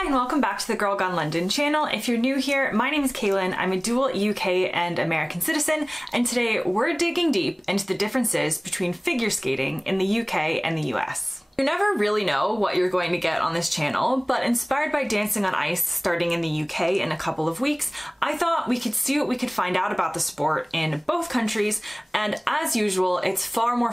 Hi and welcome back to the Girl Gone London channel. If you're new here, my name is Kalyn. I'm a dual UK and American citizen, and today we're digging deep into the differences between figure skating in the UK and the US. You never really know what you're going to get on this channel, but inspired by Dancing on Ice starting in the UK in a couple of weeks, I thought we could see what we could find out about the sport in both countries, and as usual, it's far more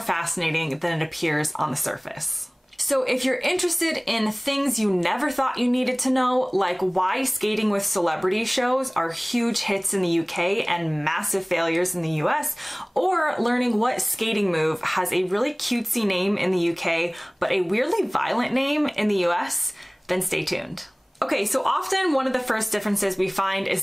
fascinating than it appears on the surface. So if you're interested in things you never thought you needed to know, like why skating with celebrity shows are huge hits in the UK and massive failures in the US, or learning what skating move has a really cutesy name in the UK but a weirdly violent name in the US, then stay tuned. Okay, so often one of the first differences we find is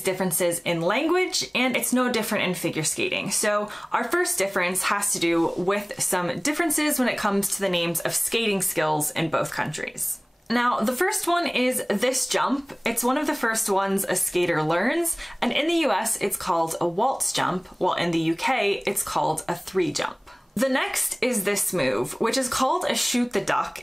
differences in language, and it's no different in figure skating. So our first difference has to do with some differences when it comes to the names of skating skills in both countries. Now, the first one is this jump. It's one of the first ones a skater learns, and in the US it's called a waltz jump, while in the UK it's called a three jump. The next is this move, which is called a shoot the duck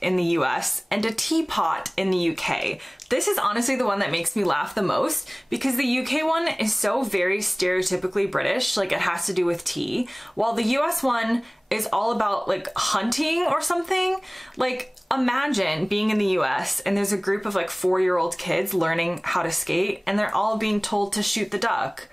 in the US and a teapot in the UK. This is honestly the one that makes me laugh the most because the UK one is so very stereotypically British, like it has to do with tea, while the US one is all about like hunting or something. Like imagine being in the US and there's a group of like four year old kids learning how to skate and they're all being told to shoot the duck.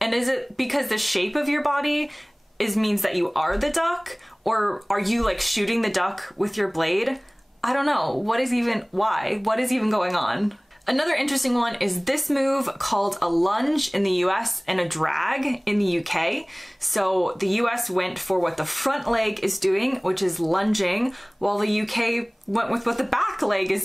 And is it because the shape of your body is means that you are the duck or are you like shooting the duck with your blade? I don't know. What is even why? What is even going on? Another interesting one is this move called a lunge in the US and a drag in the UK. So the US went for what the front leg is doing, which is lunging, while the UK went with what the back leg is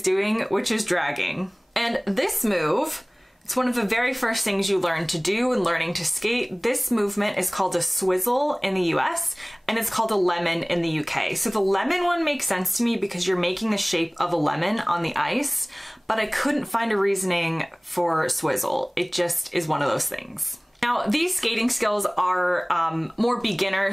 doing, which is dragging. And this move it's one of the very first things you learn to do when learning to skate. This movement is called a swizzle in the US and it's called a lemon in the UK. So the lemon one makes sense to me because you're making the shape of a lemon on the ice, but I couldn't find a reasoning for swizzle. It just is one of those things. Now, these skating skills are um, more beginner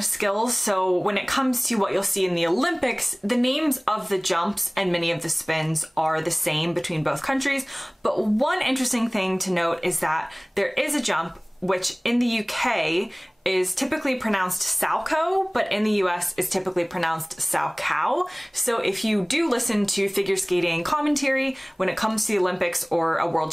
skills, so when it comes to what you'll see in the Olympics, the names of the jumps and many of the spins are the same between both countries. But one interesting thing to note is that there is a jump which in the UK is typically pronounced Salco, but in the US is typically pronounced Salchow. So if you do listen to figure skating commentary when it comes to the Olympics or a World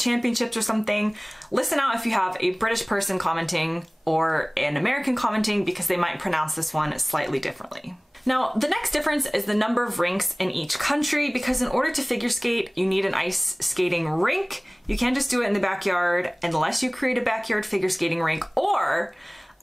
Championships or something, listen out if you have a British person commenting or an American commenting because they might pronounce this one slightly differently. Now, the next difference is the number of rinks in each country because in order to figure skate, you need an ice skating rink. You can't just do it in the backyard unless you create a backyard figure skating rink or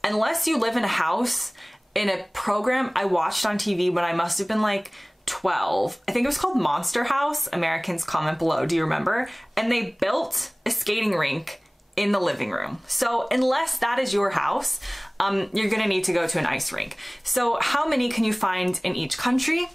unless you live in a house in a program I watched on TV when I must have been like 12. I think it was called Monster House. Americans comment below, do you remember? And they built a skating rink in the living room. So unless that is your house, um, you're gonna need to go to an ice rink. So how many can you find in each country?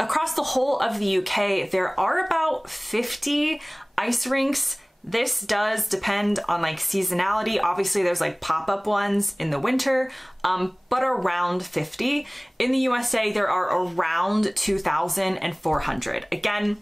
Across the whole of the UK, there are about 50 ice rinks this does depend on like seasonality. Obviously there's like pop-up ones in the winter, um, but around 50. In the USA, there are around 2,400. Again,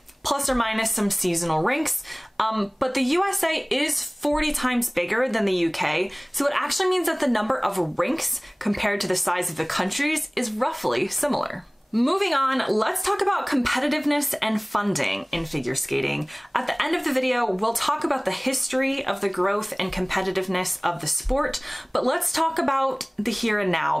plus or minus some seasonal rinks. Um, but the USA is 40 times bigger than the UK, so it actually means that the number of rinks compared to the size of the countries is roughly similar. Moving on, let's talk about competitiveness and funding in figure skating. At the end of the video, we'll talk about the history of the growth and competitiveness of the sport, but let's talk about the here and now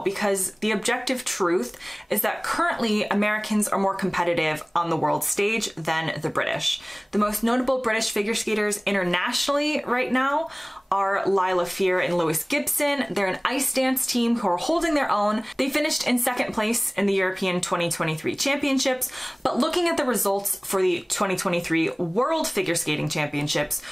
because the objective truth is that currently Americans are more competitive on the world stage than the British. The most notable British figure skaters internationally right now are Lilah Fear and Lewis Gibson. They're an ice dance team who are holding their own. They finished in second place in the European 2023 Championships, but looking at the results for the 2023 World Figure Skating Championships,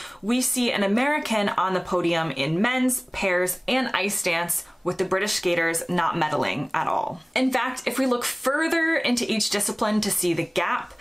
we see an American on the podium in men's, pairs, and ice dance with the British skaters not medaling at all. In fact, if we look further into each discipline to see the gap,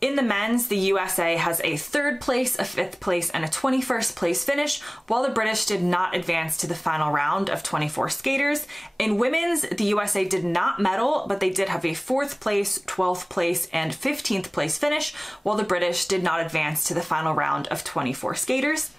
In the men's, the USA has a third place, a fifth place, and a 21st place finish, while the British did not advance to the final round of 24 skaters. In women's, the USA did not medal, but they did have a fourth place, 12th place, and 15th place finish, while the British did not advance to the final round of 24 skaters.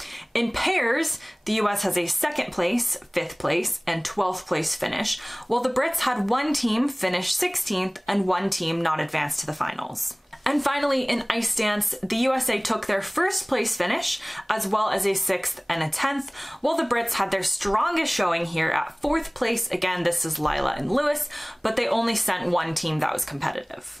In pairs, the US has a second place, fifth place, and 12th place finish, while the Brits had one team finish 16th and one team not advance to the finals. And finally, in ice dance, the USA took their first place finish, as well as a sixth and a tenth, while the Brits had their strongest showing here at fourth place. Again, this is Lilah and Lewis, but they only sent one team that was competitive.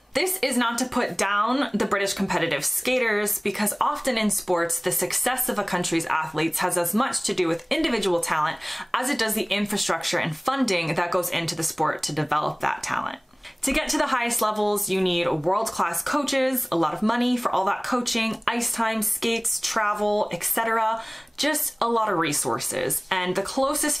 This is not to put down the British competitive skaters because often in sports, the success of a country's athletes has as much to do with individual talent as it does the infrastructure and funding that goes into the sport to develop that talent. To get to the highest levels, you need world class coaches, a lot of money for all that coaching, ice time, skates, travel, etc. Just a lot of resources. And the closest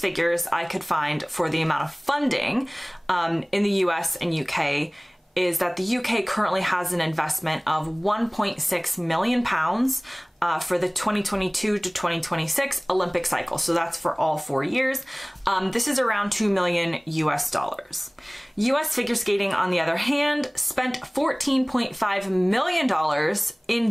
figures I could find for the amount of funding um, in the US and UK is that the UK currently has an investment of 1.6 million pounds uh, for the 2022 to 2026 Olympic cycle. So that's for all four years. Um, this is around 2 million US dollars. US figure skating, on the other hand, spent $14.5 million in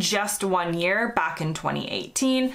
just one year back in 2018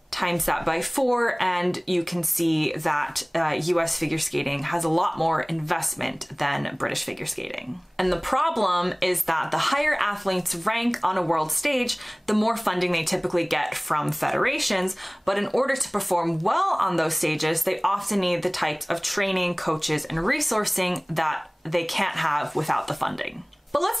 times that by four, and you can see that uh, US figure skating has a lot more investment than British figure skating. And the problem is that the higher athletes rank on a world stage, the more funding they typically get from federations. But in order to perform well on those stages, they often need the types of training, coaches, and resourcing that they can't have without the funding. But let's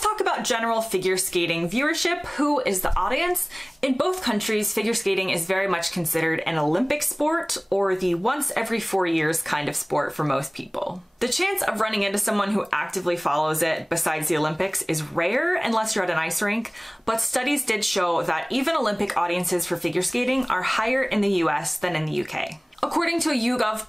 talk about general figure skating viewership. Who is the audience? In both countries, figure skating is very much considered an Olympic sport or the once every four years kind of sport for most people. The chance of running into someone who actively follows it besides the Olympics is rare unless you're at an ice rink, but studies did show that even Olympic audiences for figure skating are higher in the US than in the UK. According to a YouGov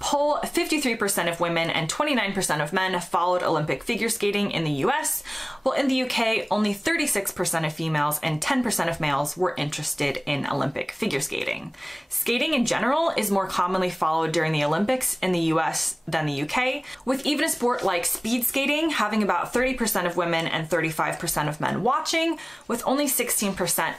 poll, 53% of women and 29% of men followed Olympic figure skating in the US, while in the UK, only 36% of females and 10% of males were interested in Olympic figure skating. Skating in general is more commonly followed during the Olympics in the US than the UK, with even a sport like speed skating having about 30% of women and 35% of men watching, with only 16%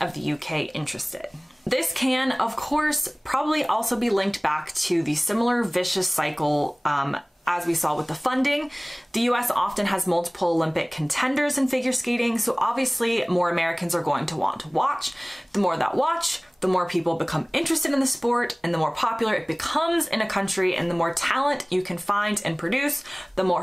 of the UK interested. This can, of course, probably also be linked back to the similar vicious cycle um, as we saw with the funding. The US often has multiple Olympic contenders in figure skating, so obviously more Americans are going to want to watch. The more that watch, the more people become interested in the sport, and the more popular it becomes in a country, and the more talent you can find and produce, the more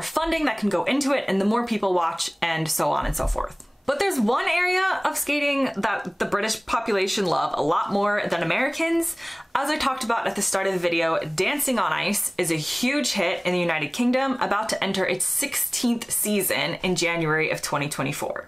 funding that can go into it, and the more people watch, and so on and so forth. But there's one area of skating that the British population love a lot more than Americans. As I talked about at the start of the video, Dancing on Ice is a huge hit in the United Kingdom, about to enter its 16th season in January of 2024.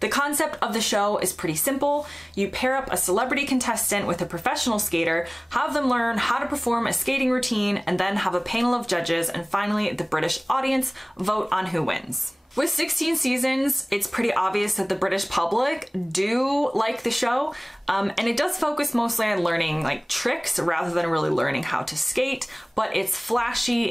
The concept of the show is pretty simple. You pair up a celebrity contestant with a professional skater, have them learn how to perform a skating routine, and then have a panel of judges, and finally, the British audience vote on who wins. With 16 seasons, it's pretty obvious that the British public do like the show, um, and it does focus mostly on learning like tricks rather than really learning how to skate. But it's flashy,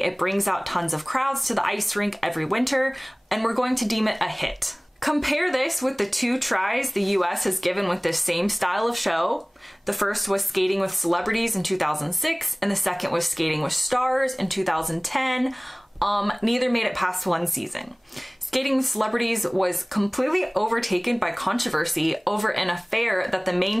it brings out tons of crowds to the ice rink every winter, and we're going to deem it a hit. Compare this with the two tries the US has given with this same style of show. The first was Skating with Celebrities in 2006, and the second was Skating with Stars in 2010. Um, neither made it past one season. Skating with Celebrities was completely overtaken by controversy over an affair that the main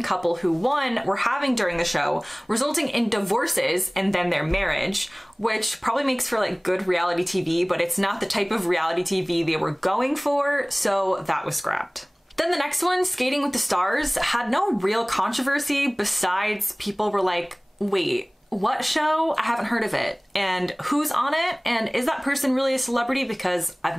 couple who won were having during the show, resulting in divorces and then their marriage, which probably makes for like good reality TV, but it's not the type of reality TV they were going for, so that was scrapped. Then the next one, Skating with the Stars, had no real controversy besides people were like, wait, what show? I haven't heard of it. And who's on it? And is that person really a celebrity? Because I've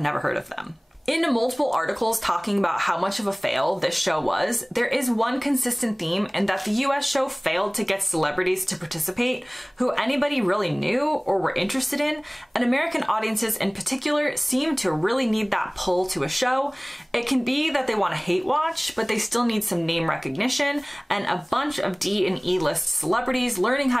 never heard of them. In multiple articles talking about how much of a fail this show was, there is one consistent theme in that the US show failed to get celebrities to participate who anybody really knew or were interested in, and American audiences in particular seem to really need that pull to a show. It can be that they want to hate watch, but they still need some name recognition, and a bunch of D and E list celebrities learning how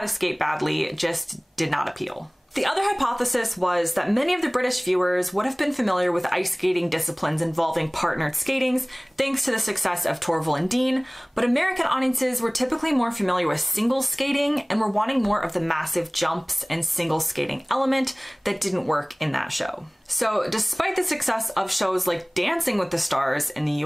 to skate badly just did not appeal. The other hypothesis was that many of the British viewers would have been familiar with ice skating disciplines involving partnered skatings thanks to the success of Torvill and Dean, but American audiences were typically more familiar with single skating and were wanting more of the massive jumps and single skating element that didn't work in that show. So, despite the success of shows like Dancing with the Stars in the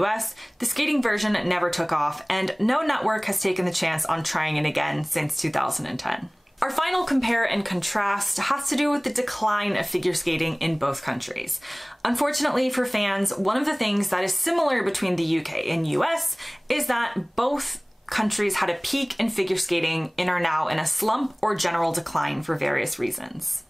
US, the skating version never took off, and no network has taken the chance on trying it again since 2010. Our final compare and contrast has to do with the decline of figure skating in both countries. Unfortunately for fans, one of the things that is similar between the UK and US is that both countries had a peak in figure skating and are now in a slump or general decline for various reasons.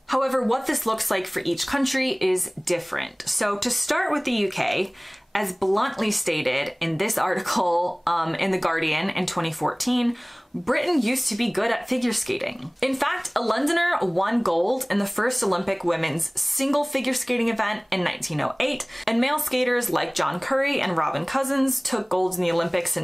However, what this looks like for each country is different. So to start with the UK, as bluntly stated in this article um, in The Guardian in 2014, Britain used to be good at figure skating. In fact, a Londoner won gold in the first Olympic women's single figure skating event in 1908, and male skaters like John Curry and Robin Cousins took gold in the Olympics in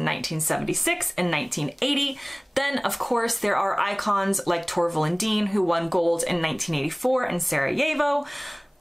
1976 and 1980. Then, of course, there are icons like Torvill and Dean who won gold in 1984 in Sarajevo.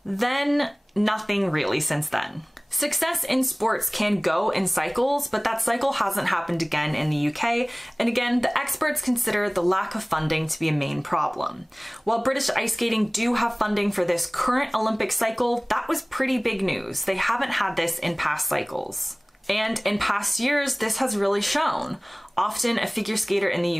Then, nothing really since then. Success in sports can go in cycles, but that cycle hasn't happened again in the UK, and again, the experts consider the lack of funding to be a main problem. While British ice skating do have funding for this current Olympic cycle, that was pretty big news. They haven't had this in past cycles. And in past years, this has really shown. Often, a figure skater in the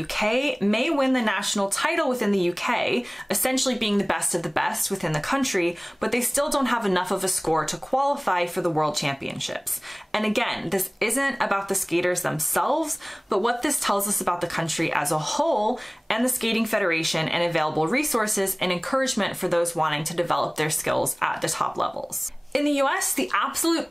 UK may win the national title within the UK, essentially being the best of the best within the country, but they still don't have enough of a score to qualify for the World Championships. And again, this isn't about the skaters themselves, but what this tells us about the country as a whole and the Skating Federation and available resources and encouragement for those wanting to develop their skills at the top levels. In the US, the absolute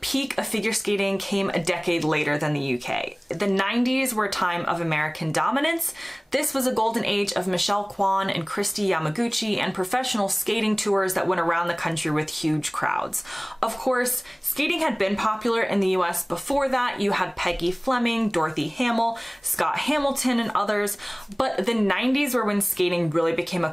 peak of figure skating came a decade later than the UK. The 90s were a time of American dominance. This was a golden age of Michelle Kwan and Kristi Yamaguchi and professional skating tours that went around the country with huge crowds. Of course, skating had been popular in the US before that. You had Peggy Fleming, Dorothy Hamill, Scott Hamilton, and others. But the 90s were when skating really became a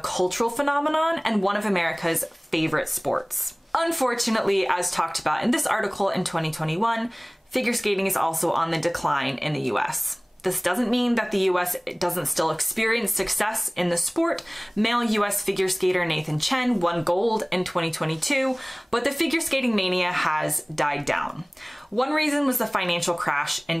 cultural phenomenon and one of America's favorite sports. Unfortunately, as talked about in this article in 2021, figure skating is also on the decline in the US. This doesn't mean that the US doesn't still experience success in the sport. Male US figure skater Nathan Chen won gold in 2022, but the figure skating mania has died down. One reason was the financial crash in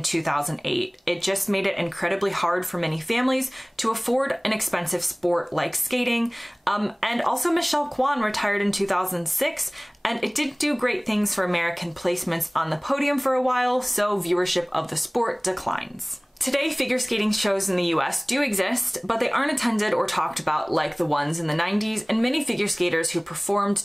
2008. It just made it incredibly hard for many families to afford an expensive sport like skating. Um, and also, Michelle Kwan retired in 2006, and it did do great things for American placements on the podium for a while, so viewership of the sport declines. Today, figure skating shows in the US do exist, but they aren't attended or talked about like the ones in the 90s, and many figure skaters who performed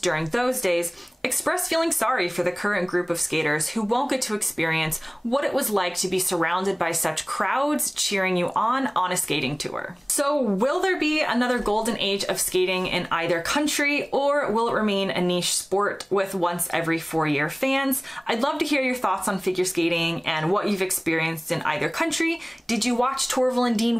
during those days expressed feeling sorry for the current group of skaters who won't get to experience what it was like to be surrounded by such crowds cheering you on on a skating tour. So, will there be another golden age of skating in either country, or will it remain a niche sport with once every four year fans? I'd love to hear your thoughts on figure skating and what you've experienced in either country. Did you watch Torvill and Dean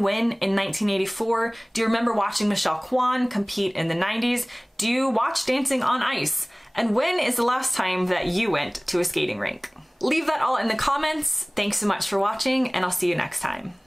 win in 1984? Do you remember watching Michelle Kwan compete in the 90s? Do you watch Dancing on Ice? And when is the last time that you went to a skating rink? Leave that all in the comments. Thanks so much for watching and I'll see you next time.